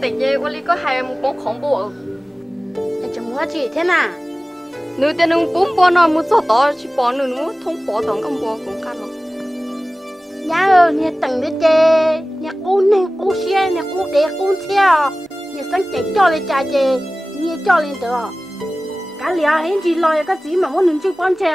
tình gì ủa lý có hai một bóng khổng bộ chẳng mua gì thế nào. Nếu tiền nung bún bò nó muốn cho tao chỉ bò nữa nó thông bò tao không bò cũng cắt rồi nhà ơi nhà tầng đứa chê. Nhà cô nè cô xe nhà cô để cô xe. Nhà sáng chạy cho lên cha chê nhà cho lên được cả lìa hết gì lo cái gì mà muốn nướng chưa quan chê.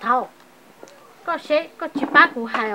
Thâu có xe có chỉ bác của hai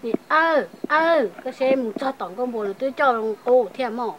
你二二个谁母操当个母了，都叫人哦天嘛。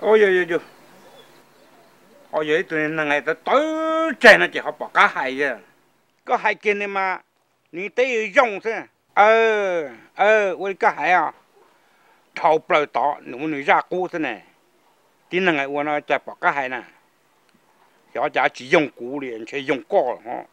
哦哟哟哟，哦哟，对那个的都在那就好不干海呀，个海给你嘛，你得有用噻。ờ ờ ôi cái hải à. Thầu bờ tỏ nụ nụ ra cũ thế này. Tin là ngày uống nó chả bỏ cái hải nè, nó chỉ dùng cũ liền chỉ dùng cỏ hả?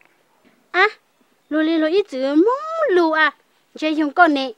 À lù lì lù ít chữ mông lù à chơi dùng con nè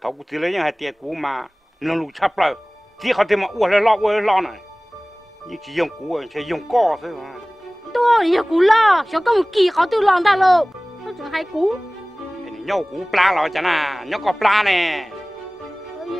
tao cũng chỉ lấy những hai tiền cũ mà nó lù chắp lại chỉ có thể mà uổng lại lo uổng lo này nhưng chỉ dùng cũ chơi dùng co thôi mà tôi giờ cũ lo cho con kỳ khó tự lo ta lộ nó chẳng hay cũ nhau cũ pla lo chả nà nhau có pla nè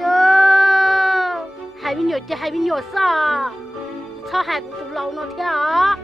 ơi hai bên nhiều chơi hai bên nhiều sao sao hai cũ lâu nó thế à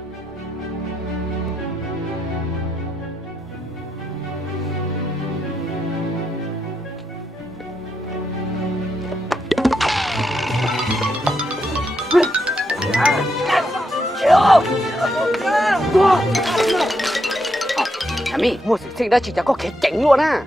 아미 무슨 생각 진짜 꼭 개땡이구나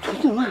조심아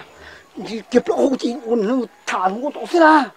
이렇게 뼈고지 오늘 다른 것도 없으라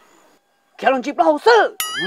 결혼 집 라우스 응?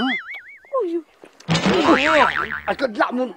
아그 나무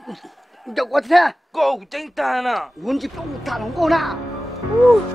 이거 어떻게 꼭 쟁따나 운집 또 다른 거나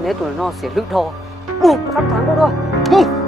내 돌 넣었어 르터 응, 깜짝 놀라 응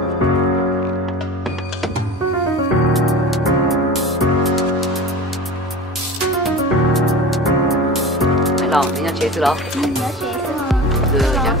到，人家结束了。嗯，要结束了。是讲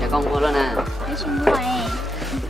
讲广播了呢。要全部哎。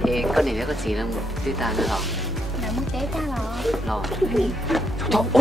诶，过年那个钱能对单了咯？能不对单了？咯。哦哦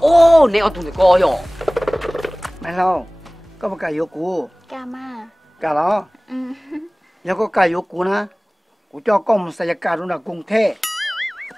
哦。哦，你我同你哥哟。咪咯，今日計咗股。計嘛？計咯。嗯。有個計咗股啦，我叫公司嘅價都係公鐵。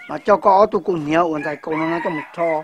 Mà cho có tụ cùng nhiều Ổn tại con nó cho một cho.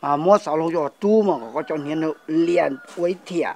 Mà mua sáu lô cho tu mà có cho nhiều nó liền với thịa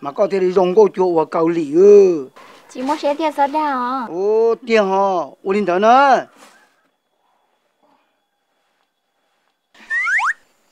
Mà có thể đi dùng cô chỗ ở cầu lì ư. Chỉ mua chế tiền sao đào Ô tiền hả? Ô linh đó nữa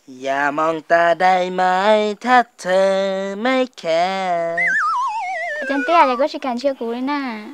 Dạ mong ta đây mãi thắt thơ mấy kẻ Chân tế à có cần chưa cú đấy nè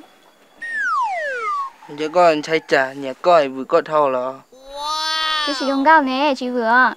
Giờ con chạy trả nhà coi vừa có thâu là Chứ chỉ dùng gạo nè chị vừa.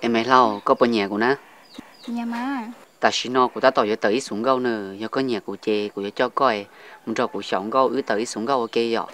Em mày lâu, có bao nhà của nó. Nhà má ta chỉ nó của ta tỏ cho tới xuống gâu nữa giờ có nhà của chê của cho coi. Muốn cho của sống gâu ứ tới xuống gâu ok rồi.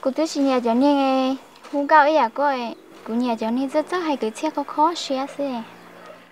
Cú tôi chỉ nhà cho nên Hú gạo ấy à coi. Cú nhà cho nên rất rất hay cứ chia có khó xé xí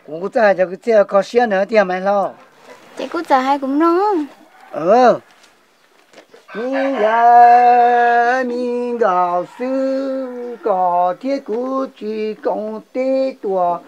Cú ta cho cái xe có xe nữa tiền mày lo. Chị cú giờ hay cũng 你呀，明高手高铁古去工地多，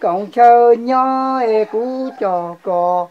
工桥鸟的古叫高，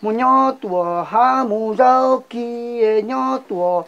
木鸟多哈木肉鸡的鸟多，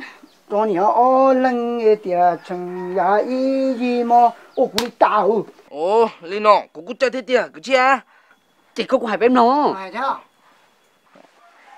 多鸟二人的点成呀一一毛，我估大哦。哦，你喏，姑姑在这点，姑姐，这个我还别弄。哎呀。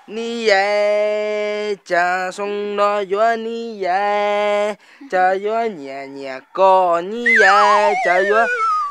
ni ye cha sung no yo ni ye cha yo nhà nhà co ni ye cha yo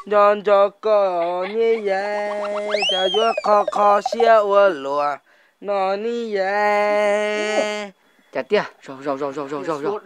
yon cho co ni ye cha yo kho kho xia wo lua no ni ye. Cha tia rồi rồi rồi rồi rồi rồi rồi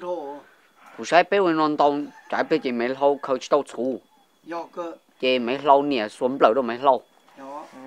phụ sai bé quên non tông trái bé chỉ mấy lâu coach đâu chú chỉ mấy lâu nè xuống bờ đâu mấy lâu.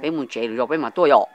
Bé muốn chạy rồi bé mà tôi rồi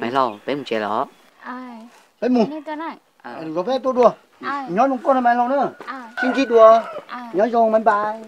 mấy lâu bé chơi đó. Ai? Đấy mù Nên tôi này à, rồi bé tôi đùa. Ai? Nhớ luôn con mày lâu nữa. Ai? Xin chị đùa. Ai? Nhớ rồi mày bài.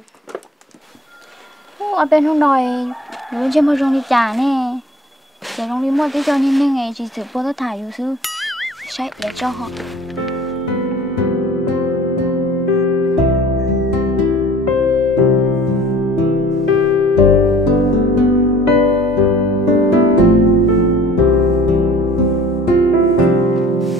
Ở bên hôm nói Nếu chưa mà dùng đi trả nè. Để dùng đi mua cái cho nên nên ngày chỉ thử bố tôi thải dù sư Sẽ để cho họ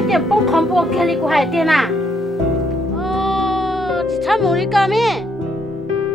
cái tiền bông không bông kia đi của hai tiền à ờ chỉ tham mù đi cơ mẹ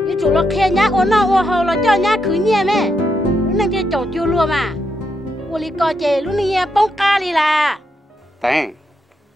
như chủ lo khe nhá ôn nó ôn hầu là cho nhá khứ nhẹ mẹ lúc này chơi chồng chưa luôn mà ôn đi coi chè lúc này bông ca đi là tèn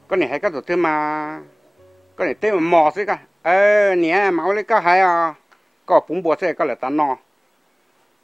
có này hay cái tổ tiên mà có này tên mà mò xí cả ơ nè máu lấy cái hay à có bún bò xe có là tan no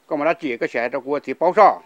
có mà đã chỉ cái xe đó của thì bao sao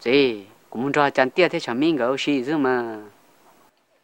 chị cũng cho chẳng tiếc thế chẳng mình gấu xì chứ mà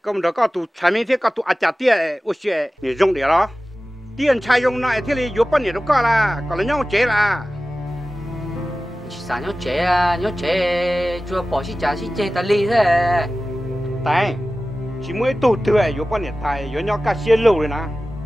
công đó có tụ chẳng mình thế có tụ à chả tiếc ô xì thì dùng để đó tiền chai dùng này thế thì yếu bận thì nó có là có là nhau chế là sao nhau chế à nhau chế chưa bỏ xí chả xí chế ta ly thế tại chỉ mới tụ tự ấy yếu bận thì tại yếu nhau cả xe lâu rồi nè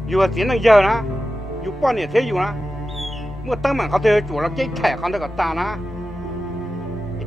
yếu tiền năng giờ nè yếu bận thì thế yếu nè mua tăng mạng họ thế chủ là cái thẻ họ nó có ta nè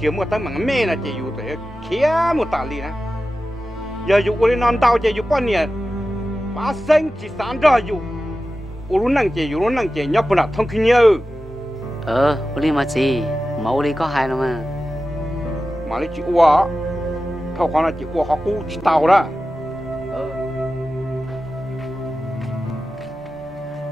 chiều mua tấm bằng mê là chỉ dụ tới, kia một tạ li nè giờ dụ cái non tàu chỉ dụ bao nhiêu ba sinh chỉ sản ra dụ uốn năng chỉ uốn năng chỉ nhóc bữa thông kinh nhau ờ uốn mà chỉ mẫu đi có hai đâu mà mà lấy chỉ uo thâu khoan là chỉ uo họ cú chỉ tàu đó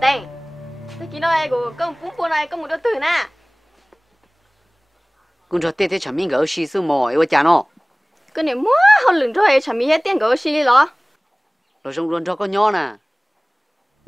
đây tôi chỉ nói ai của công cũng buồn này công một đứa tử nè cũng cho tia thế chẳng mình gấu xí chứ mà yêu chả nó. Cái này mua họ lửng rồi chẳng mi hết tiền của xí lo. Rồi xong luôn cho có nhỏ nè.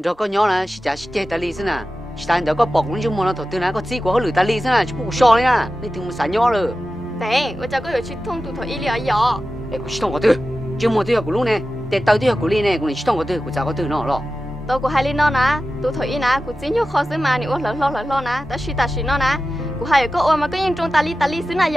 Cho có nhỏ nè xí chả xí chế ta ly chứ nè. Xí ta đâu có bọc nó chung mà nó thổ tư nè có chỉ của họ lử ta ly chứ nè chú bụng sò đấy nè nên thường mà xả nhỏ rồi Tèn Tôi cháu có được chỉ thông tụ thọ ý liệu nhỏ ê cũng xí thông có tư. Chứ mà tư của lúc này để tao tư của ly này cũng xí thông có tư của cháu có tư nó rồi tôi của hai linh nó nè tôi thấy nè của chính nhau khó xử mà nếu lỡ lo lỡ lo nè. Ta suy ta suy nó nè của hai có ôm mà có những trong ta li ta li xứ này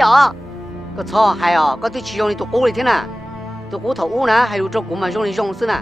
cho hai à có tôi chỉ dùng đi tôi cố đi thế nào thầu u nè hay lúc trong cũng mà dùng đi dùng nè.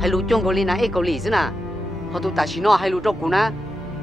Hay lúc trong cái li nè ấy cái li xứ nè. Họ tôi ta chỉ nói hay lúc trong cũng nè.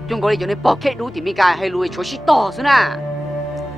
Trong cái li cho nên bỏ kết đủ thì mình cái hay lúc chỗ xí to xứ nè.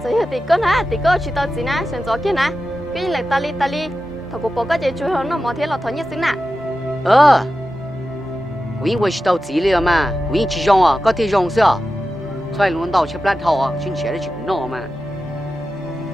Rồi thì có nè thì có chỉ tao chỉ nè xem gió kia nè. Cái là ta li thầu cũng bỏ cái chế chú nó mà thế là thằng nhất nè. Ờ. Quỳnh quay tao chỉ liền mà Quỳnh chỉ dùng à có thể dùng sao thôi luôn đầu chụp lại thầu à chuyên chế để chụp nó mà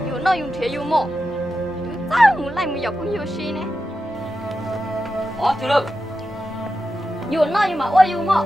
dùng nó dùng thế dùng mò ta muốn lại muốn dùng cũng dùng xí nè ờ từ đâu dùng nó dùng mà ôi dùng mò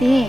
chị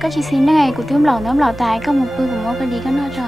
các chị xin này của tiêm lẩu nấm lẩu tài có một bữa của mỗi cái đi cái nó cho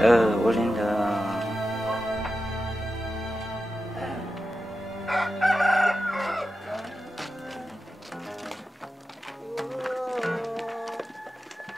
ờ vô lên đó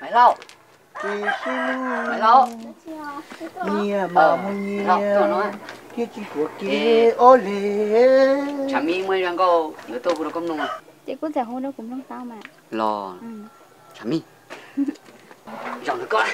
mày lâu mày lâu Nia mà mua nia tôi nói. Kia chị của kia ô lê. Chả mi mới đang có nhớ tôi vừa công nung à chị cũng sẽ hôn đâu cũng không sao mà lo ừ. chả mi chọn được con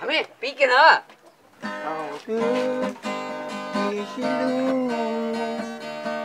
chả mi bí kia nữa Tao cứ Chị xin lu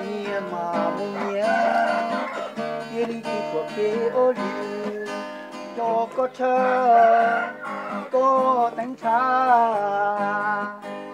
Nia mà mua nia Kia đi chị của kia ô lê Cho có thơ Có đánh cha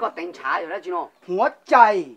có tính trả rồi đó chứ nó หัวใจ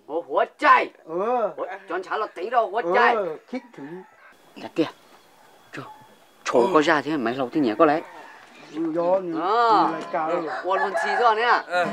หัวหัวใจ เออ จอนtrả là tính đâu หัว 上茶了，逮到我家。清楚。那爹，这错过夏天买老的年过来。啊，我论起这呢。嗯。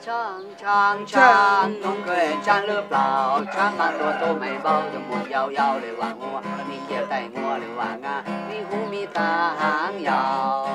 唱唱唱，农歌唱了饱，唱满多多美宝的莫摇摇的玩我，你也带我的玩啊，你胡咪当摇。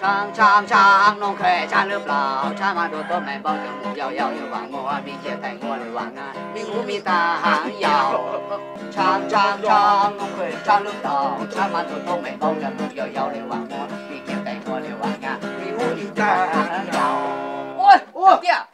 长长长，龙葵占了宝，长满多都没包，就木摇摇的玩我，你也带我的玩啊，你胡咪大行摇。长长长，龙葵占了宝，长满多都没包，就木摇摇的玩我，你也带我的玩啊，你胡咪大行摇。ôi ôi kìa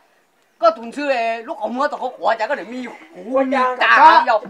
có tuần xưa này lúc ông mưa tao có quả chả có để mi hú mi tà dọc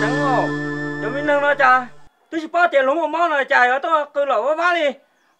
Chẳng ngô cho mình nâng nó cha tôi chỉ bao tiền lúng một món này cha rồi tôi cứ lẩu vá đi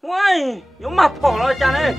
Ui, giống mập khổ rồi cha này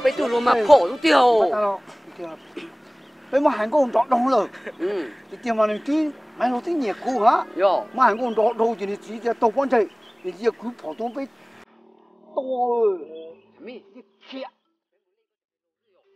chỉ nhọc cha bây giờ luôn mà khổ nó tiêu bây mà hàng con trọ đông rồi ừ thì tiền mà này chứ mày nó thích nhiệt cũ hả yo mà hàng con trọ đâu thì chỉ cho tàu quan chạy thì chỉ cứ跑东北多mi 切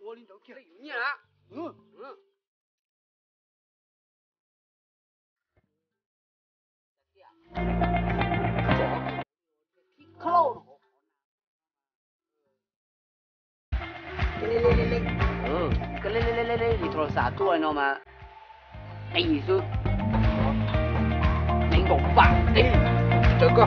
我领导切你啊嗯嗯靠 Ừ cái lê lê lê lê lê thì thôi xả tua nó mà anh gì chứ đánh bóng bạc đi chờ cơ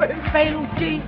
bên bên luôn chi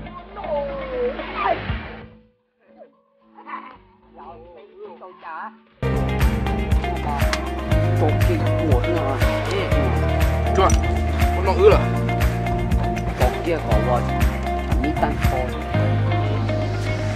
Một cái của nó Chưa, con nó ư là? Một kia có vào Mỹ tăng thôi.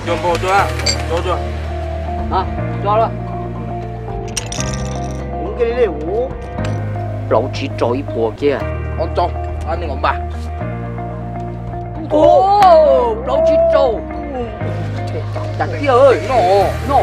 Chuẩn bộ chưa? Cho chưa? À, cho rồi. Cũng cái này ủ. Lão chỉ cho ít bộ kia. Ông cho, anh đi ngắm bà. Ồ, lão chỉ cho. Đặt kia ơi, nó, nó.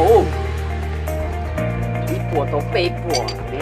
Ít bộ tôi bê bộ, nè,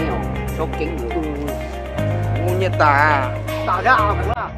cho kính ngủ. Ngủ nhiệt ta, ta ra à, tà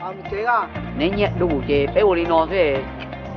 một chế à. Nên nhẹ đủ chế, bê bộ đi nó thế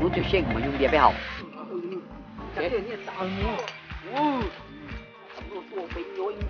đủ tiêu xuyên mà dùng điện phải học. Chết.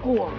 của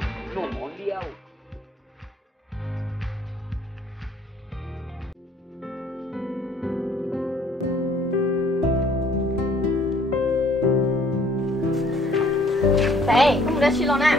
có một đất xì lò nè.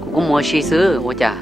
Cũng có mua xì xứ, ôi chà.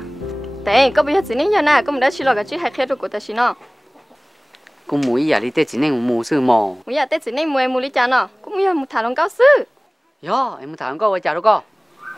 Tệ, có bây giờ gì nè, có một đất xì lò gà chứ hai khét rồi của ta xì nọ. Cũng mũi giả đi tết chỉ nên mua sư mò. Bây giờ tết chỉ nên mua mua lý cha nó Cũng bây giờ một thả lông cao sư. Yo, em thả con ủa chà đó con.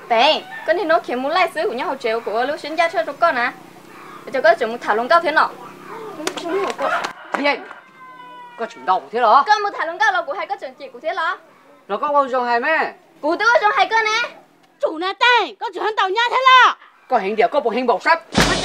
Đấy, cái này nó khiến muốn lại sư của nhau chế của lúc sinh ra cho cho con à. Bây giờ có chuyện một thả lông cao thế nào Chúng một con Vậy Có chuyện đầu thế đó. Con một thả lông cao là của hai có chuyện chị của thế đó. Nó có bao giờ hay mẹ Của tôi có chuyện hai con nè chủ nè tay có chuyện tàu nha thế là Có hiện điều có một hiện bột sách Tôi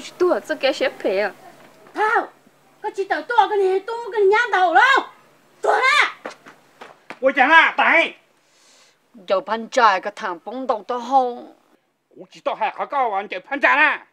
tôi ở这个学陪啊 sao có chỉ tàu to cái này tôi cái nhang tàu đâu tôi nè 我讲啦，等， Giờ pan trai cái thằng bóng đầu to hông 我知道还好高玩就喷炸啦，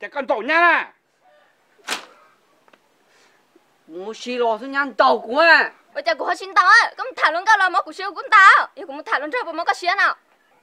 这跟走呢啦， Mua xì lò xuống nhăn đầu của em Bây giờ của họ xin tao á Có một thả lông cao là mà của siêu cũng tao Giờ của một thả lông trâu mà có xía nào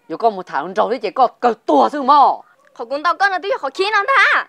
Giờ có một thằng con trâu thế chỉ có cờ tua sư mò họ cũng tao có nó tí họ khiến anh ta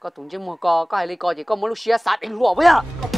có tụng chứ mua co có hay ly co chỉ có muốn lúc xia sát anh lùa với à có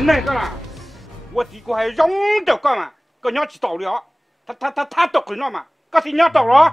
này cái là, tôi chỉ có hay rong được co mà, có nhớ chỉ tàu đi họ, ta ta ta ta tàu cái nó mà, có gì nhớ tàu rồi.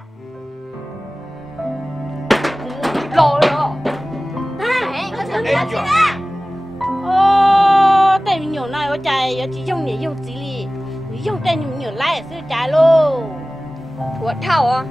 Trái ở chỉ dùng để dùng gì đi dùng tay mình nhiều lại sư trái luôn Của thảo à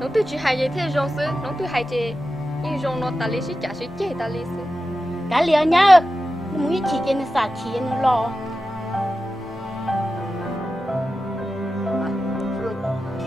Nó tôi chỉ hay gì thế dùng sư Nó tôi hay gì Nhưng rong nó ta lý sĩ chả sĩ chê ta lý sư liều nhá muốn chỉ cái này xả chỉ nó lo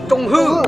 Trùng hư.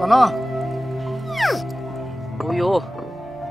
Trồng nó. Ôi dô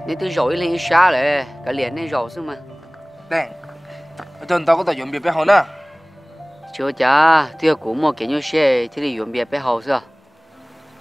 Nên tôi rồi lên xa lệ Cả liền nên rồi sư mà. Ở trên tao có tài dụng biệt bé hồn á Chưa chả Tôi cũng một cái như xe Thì đi dùng biệt bé hầu sao?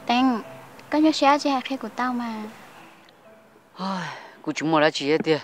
Tên Có nhớ xé chứ hay của tao mà. Cô chúng mà đã chỉ hết tiệt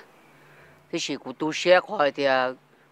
Thế chỉ cô tôi xe khỏi thì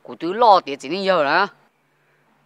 Cô tôi lo thì chỉ nên giờ đó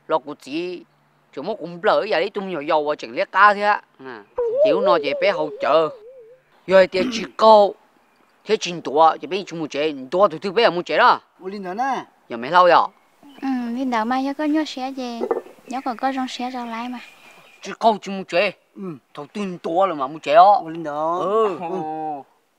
Lo cô chỉ Chúng mà cũng lỡ giờ đi tung nhiều dầu ở chẳng lẽ ca thế á tiểu nó chỉ bé hậu trợ. Rồi thì chỉ câu thế chín độ chỉ bé chung một chế đồ thì thứ bé một chế đó. Một linh đó nè. Giờ mày lâu rồi ừ linh đầu mai có nhớ xe gì nhớ còn có rong xe rong lái mà. Chỉ câu chung một chế ừ. Thầu tin to là mà một chế đó. Một linh đó ừ. ừ.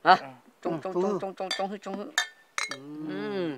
Hả? Ừ. Trong trong ừ. trong trong trong trong trong ừ.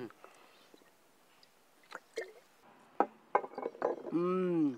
Ừ.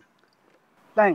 Đây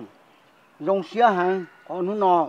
rong xe hàng còn nó nọ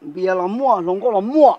bia là mua rong có là mua.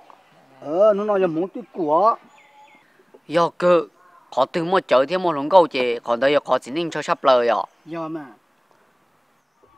Ờ nó nọ là muốn tí của. Giờ cơ có từ mua chợ thì mua lồng câu chị còn đây có chỉ nên cho sắp lời à giờ mà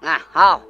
à hao.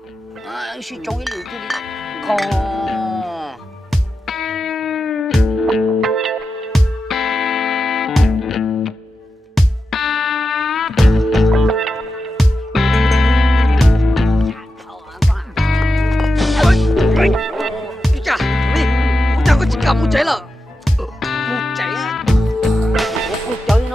À suy trong cái lửa kia đi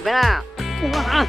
别啦不啊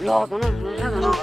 老总了老等了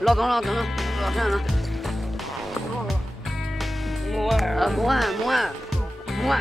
老总老总了老木啊木耳木耳